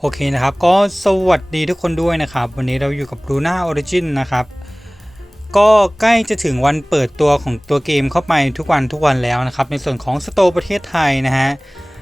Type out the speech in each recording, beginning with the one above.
โอเคนะครับก็สวัสดีทุกคนด้วยนะครับ วันนี้เราอยู่กับ Luna Origin นะครับ ก็ใกล้จะถึงวันเปิดตัวของตัวเกมเข้าไปทุกวันทุกวันแล้วนะครับ ในส่วนของสโตประเทศไทยนะฮะ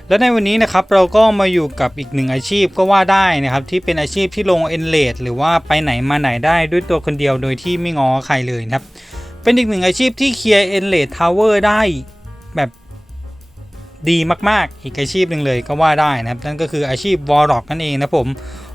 และในวันนี้นะครับเราก็มาอยู่กับอีกหนึ่งอาชีพก็ว่าได้นะครับ ที่เป็นอาชีพที่ลงเอ็นเลดหรือว่าไปไหนมาไหนได้ด้วยตัวคนเดียวโดยที่ไม่ง้อใครเลยนะครับ เป็นอีกหนึ่งอาชีพที่เคลียร์เอ็นเลดทาวเวอร์ได้แบบดีมากๆ อีกอาชีพหนึ่งเลยก็ว่าได้นะครับ นั่นก็คืออาชีพวอลล็อกนั่นเองนะผม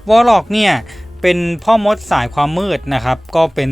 วอลล็อกเนี่ยเป็นพ่อมดสายความมืดนะครับ ก็เป็น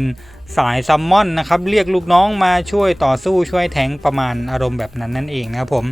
สายซัมมอนนะครับ เรียกลูกน้องมาช่วยต่อสู้ช่วยแทงประมาณอารมณ์แบบนั้นนั่นเองนะครับผม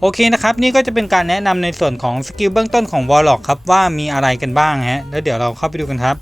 โอเคนะครับ นี่ก็จะเป็นการแนะนำในส่วนของสกิลเบื้องต้นของวอลล็อกครับว่ามีอะไรกันบ้างฮะแล้วเดี๋ยวเราเข้าไปดูกันครับ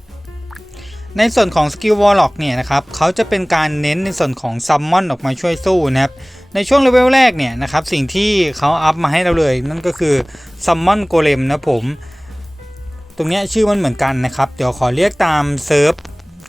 ในส่วนของสกิลวอลล็อกเนี่ยนะครับเขาจะเป็นการเน้นในส่วนของซัมมอนออกมาช่วยสู้นะครับในช่วงเลเวลแรกเนี่ยนะครับสิ่งที่เขาอัพมาให้เราเลย นั่นก็คือซัมมอนโกเลมนะผม ตรงนี้ชื่อมันเหมือนกันนะครับ เดี๋ยวขอเรียกตามเซิร์ฟ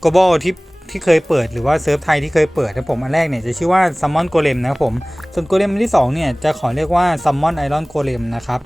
global ที่ที่เคยเปิดหรือว่าเซิร์ฟไทยที่เคยเปิดนะผมอันแรกเนี่ยจะชื่อว่า Summon Golem นะครับผมส่วน Golem อันที่2เนี่ยจะขอเรียกว่า Summon Iron Golem นะครับ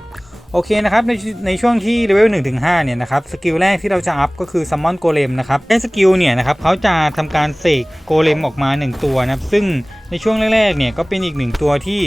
โอเคนะครับในในช่วงที่เลเวล1ถึง5เนี่ยนะครับสกิลแรกที่เราจะอัพก็คือ Summon Golem นะครับไอ้สกิลเนี่ยนะครับเขาจะทำการเสกโกเลมออกมา 1 ตัวนะครับซึ่งในช่วงแรกๆเนี่ยก็เป็นอีกหนึ่งตัวที่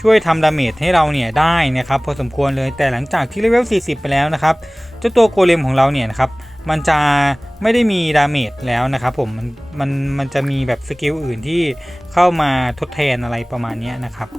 ช่วยทำดาเมจให้เราเนี่ยได้นะครับพอสมควรเลยแต่หลังจากที่เลเวล 40 ไปแล้วนะครับเจ้าตัวโกเลมของเราเนี่ยนะครับมันจะไม่ได้มีดาเมจแล้วนะครับผมมันมันมันจะมีแบบสกิลอื่นที่เข้ามาทดแทนอะไรประมาณนี้นะครับ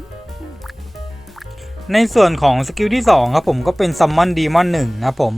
ในส่วนของสกิลที่ 2 ครับผมก็เป็น Summon Demon 1นะครับผม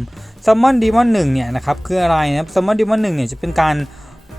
Summon Demon 1เนี่ยนะครับคืออะไรนะครับ Summon Demon 1เนี่ยจะเป็นการ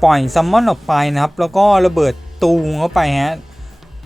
ปล่อย Summon ออกไปนะครับ แล้วก็ระเบิดตูงเข้าไปฮะ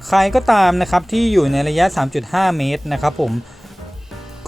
ใครก็ตามนะครับที่อยู่ในระยะ 3.5 เมตรนะครับผม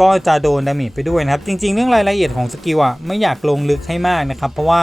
ก็จะโดนดาเมจไปด้วยนะครับ จริง ๆ เรื่องรายละเอียดของสกิลอะไม่อยากลงลึกให้มากนะครับ เพราะว่า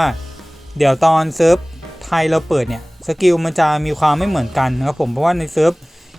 เดี๋ยวตอนเซิร์ฟไทยเราเปิดเนี่ยสกิลมันจะมีความไม่เหมือนกันนะครับผมเพราะว่าในเซิร์ฟ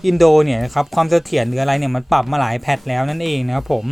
อินโดเนี่ยครับความเสถียรหรืออะไรเนี่ยมันปรับมาหลายแพทแล้วนั่นเองนะครับผม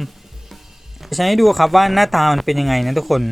จะใช้ให้ดูครับว่าหน้าตามันเป็นยังไงนะทุกคน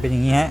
เป็นอย่างนี้ฮะ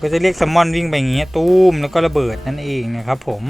ก็จะเรียกซัมมอนวิ่งไปอย่างนี้ตู้มแล้วก็ระเบิดนั่นเองนะครับผม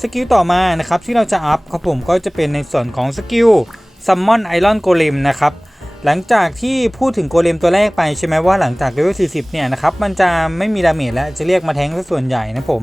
สกิลต่อมานะครับที่เราจะอัพครับผมก็จะเป็นในส่วนของสกิลซัมมอนไอรอนโกเลมนะครับหลังจากที่พูดถึงโกเลมตัวแรกไปใช่ไหมว่าหลังจากเลเวล40 เนี่ยนะครับมันจะไม่มีดาเมจแล้วจะเรียกมาแทงซะส่วนใหญ่นะผม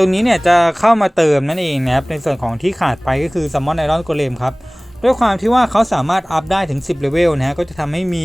ตรงนี้เนี่ยจะเข้ามาเติมนั่นเองนะครับในส่วนของที่ขาดไปก็คือซัมมอนไอรอนโกเลมครับด้วยความที่ว่าเขาสามารถอัพได้ถึง 10เลเวลนะฮะก็จะทำให้มี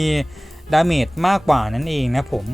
ดาเมจมากกว่านั่นเองนะผม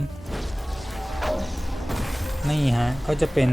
นี่ฮะก็จะเป็น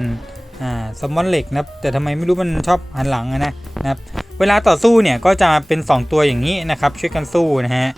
อ่าซัมมอนเหล็กนะครับแต่ทำไมไม่รู้มันชอบหันหลังนะนะครับเวลาต่อสู้เนี่ยก็จะเป็น 2 ตัวอย่างนี้นะครับช่วยกันสู้นะฮะ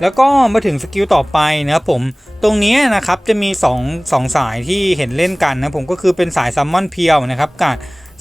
แล้วก็มาถึงสกิลต่อไปนะครับผมตรงนี้นะครับจะมี2 2สายที่เห็นเล่นกันนะผมก็คือเป็นสายซัมมอนเพียวนะครับกับ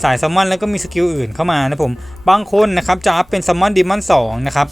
สายซัมมอนแล้วก็มีสกิลอื่นเข้ามานะผมบางคนนะครับจะอัพเป็นซัมมอนดิมอน2นะครับ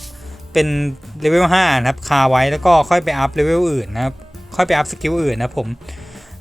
เป็นเลเวล5นะครับคาไว้แล้วก็ค่อยไปอัพเลเวลอื่นนะครับค่อยไปอัพสกิลอื่นนะผม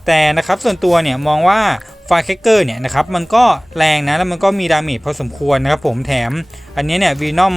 แต่นะครับส่วนตัวเนี่ยมองว่าไฟแคคเกอร์เนี่ยนะครับมันก็แรงนะแล้วมันก็มีดาเมจพอสมควรนะครับผมแถมอันนี้เนี่ยวีนอม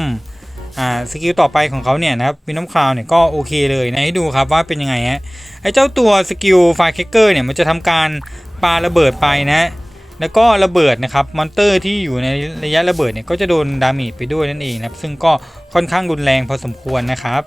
อ่าสกิลต่อไปของเขาเนี่ยนะครับวีนอมคลาวเนี่ยก็โอเคเลยนะให้ดูครับว่าเป็นยังไงฮะไอ้เจ้าตัวสกิลไฟแคคเกอร์เนี่ยมันจะทำการปาระเบิดไปนะแล้วก็ระเบิดนะครับมอนเตอร์ที่อยู่ในระยะระเบิดเนี่ยก็จะโดนดาเมจไปด้วยนั่นเองนะครับซึ่งก็ค่อนข้างรุนแรงพอสมควรนะครับ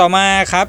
ต่อมาครับ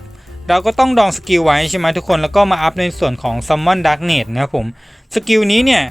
เราก็ต้องดองสกิลไว้ใช่ไหมทุกคนแล้วก็มาอัพในส่วนของ Summon Darknet นะครับผมสกิลนี้เนี่ย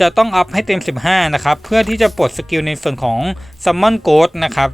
จะต้องอัพให้เต็ม 15 นะครับ เพื่อที่จะปลดสกิลในส่วนของ Summon Ghost นะครับ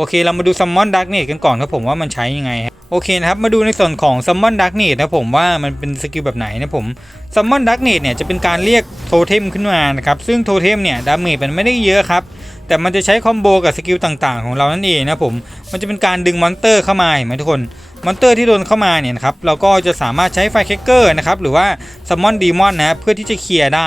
โอเคเรามาดู Summon Darknet กันก่อนครับผมว่ามันใช้ยังไงฮะโอเคนะครับมาดูในส่วนของ Summon Darknet นะผมว่ามันเป็นสกิลแบบไหนนะผม Summon Darknet เนี่ยจะเป็นการเรียกโทเทมขึ้นมานะครับซึ่งโทเทมเนี่ยดาเมจมันไม่ได้เยอะครับแต่มันจะใช้คอมโบกับสกิลต่างๆ ของเรานั่นเองนะผมมันจะเป็นการดึงมอนเตอร์เข้ามาเห็นไหมทุกคนมอนเตอร์ที่โดนเข้ามาเนี่ยนะครับเราก็จะสามารถใช้ไฟแคคเกอร์นะครับหรือว่าซัมมอนดีมอนนะครับเพื่อที่จะเคลียร์ได้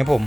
ครับผม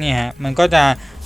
เนี่ยฮะมันก็จะ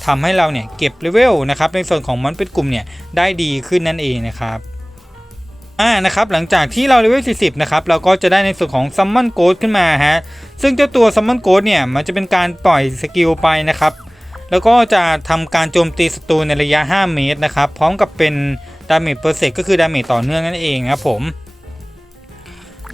ทำให้เราเนี่ยเก็บเลเวลนะครับในส่วนของมอนเป็นกลุ่มเนี่ยได้ดีขึ้นนั่นเองนะครับอ่านะครับหลังจากที่เราเลเวล40นะครับเราก็จะได้ในส่วนของซัมมอนโกดขึ้นมาฮะซึ่งเจ้าตัวซัมมอนโกดเนี่ยมันจะเป็นการปล่อยสกิลไปนะครับแล้วก็จะทำการโจมตีศัตรูในระยะ 5 เมตรนะครับพร้อมกับเป็นดาเมจเปอร์เซ็ตก็คือดาเมจต่อเนื่องนั่นเองครับผม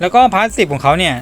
แล้วก็พาสซีฟของเขาเนี่ย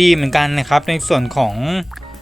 ดีเหมือนกันนะครับในส่วนของ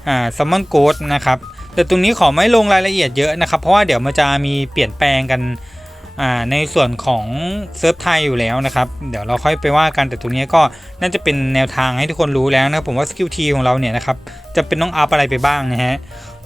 อ่าซัมมอนโกดนะครับ แต่ตรงนี้ขอไม่ลงรายละเอียดเยอะนะครับ เพราะว่าเดี๋ยวมันจะมีเปลี่ยนแปลงกันในส่วนของเซิร์ฟไทยอยู่แล้วนะครับ เดี๋ยวเราค่อยไปว่ากันแต่ตรงนี้ก็น่าจะเป็นแนวทางให้ทุกคนรู้แล้วนะครับผมว่าสกิลทีของเราเนี่ยนะครับจะเป็นต้องอัพอะไรไปบ้างนะฮะ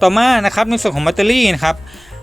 ต่อมานะครับในส่วนของแบตเตอรี่นะครับ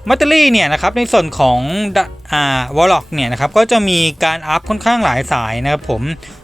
แบตเตอรี่เนี่ยนะครับในส่วนของอ่าวอลล็อกเนี่ยนะครับก็จะมีการอัพค่อนข้างหลายสายนะครับผม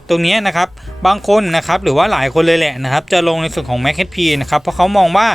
ตรงนี้นะครับบางคนนะครับหรือว่าหลายคนเลยแหละนะครับจะลงในส่วนของ Mac HP นะครับเพราะเขามองว่า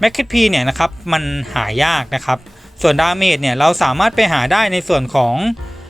แมคคิพีเนี่ยนะครับมันหายากนะครับ ส่วนดาเมจเนี่ยเราสามารถไปหาได้ในส่วนของ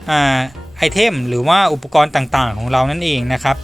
อาไอเทมหรือว่าอุปกรณ์ต่างๆ ของเรานั่นเองนะครับ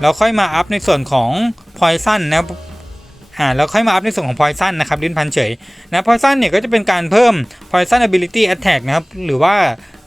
เราค่อยมาอัพในส่วนของพอยซันนะครับอ่าเราค่อยมาอัพในส่วนของพอยซันนะครับลิ้นพันเฉยนะพอยซันเนี่ยก็จะเป็นการเพิ่ม poison ability attack นะครับหรือว่า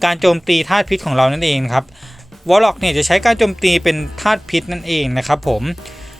การโจมตีธาตุพิษของเรานั่นเองครับวอลล็อกเนี่ยจะใช้การโจมตีเป็นธาตุพิษนั่นเองนะครับผม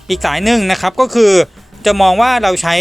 อีกสายหนึ่งนะครับก็คือ จะมองว่าเราใช้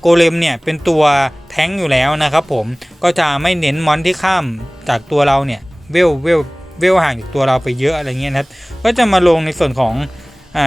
โกเลมเนี่ยเป็นตัวแท้งอยู่แล้วนะครับผมก็จะไม่เน้นมอนที่ข้ามจากตัวเราเนี่ยเวลเวลเวลห่างจากตัวเราไปเยอะอะไรเงี้ยนะครับก็จะมาลงในส่วนของ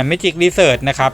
เมจิกรีเสิร์ชนะครับ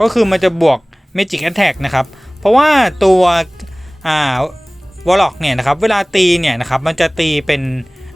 ก็คือมันจะบวกเมจิกแอ t แทกนะครับเพราะว่าตัวอ่าวอลล็อกเนี่ยนะครับเวลาตีเนี่ยนะครับมันจะตีเป็น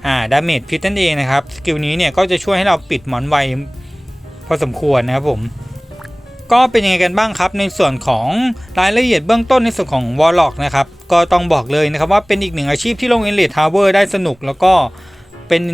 อ่าดาเมจพิษนั่นเองนะครับสกิลนี้เนี่ยก็จะช่วยให้เราปิดมอนไวพอสมควรนะครับผม ก็เป็นยังไงกันบ้างครับในส่วนของรายละเอียดเบื้องต้นในส่วนของ Warlock นะครับก็ต้องบอกเลยนะครับว่าเป็นอีกหนึ่งอาชีพที่ลง e n l a t e Tower ได้สนุกแล้วก็เป็น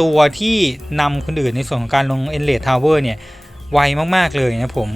ตัวที่นำคนอื่นในส่วนของการลง e n l a t e Tower เนี่ยไวมากๆเลยนะผม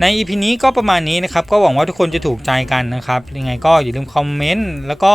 ใน EP นี้ก็ประมาณนี้นะครับ ก็หวังว่าทุกคนจะถูกใจกันนะครับ ยังไงก็อย่าลืมคอมเมนต์แล้วก็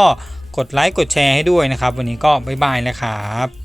กดไลค์กดแชร์ให้ด้วยนะครับ วันนี้ก็บ๊ายบายแล้วครับ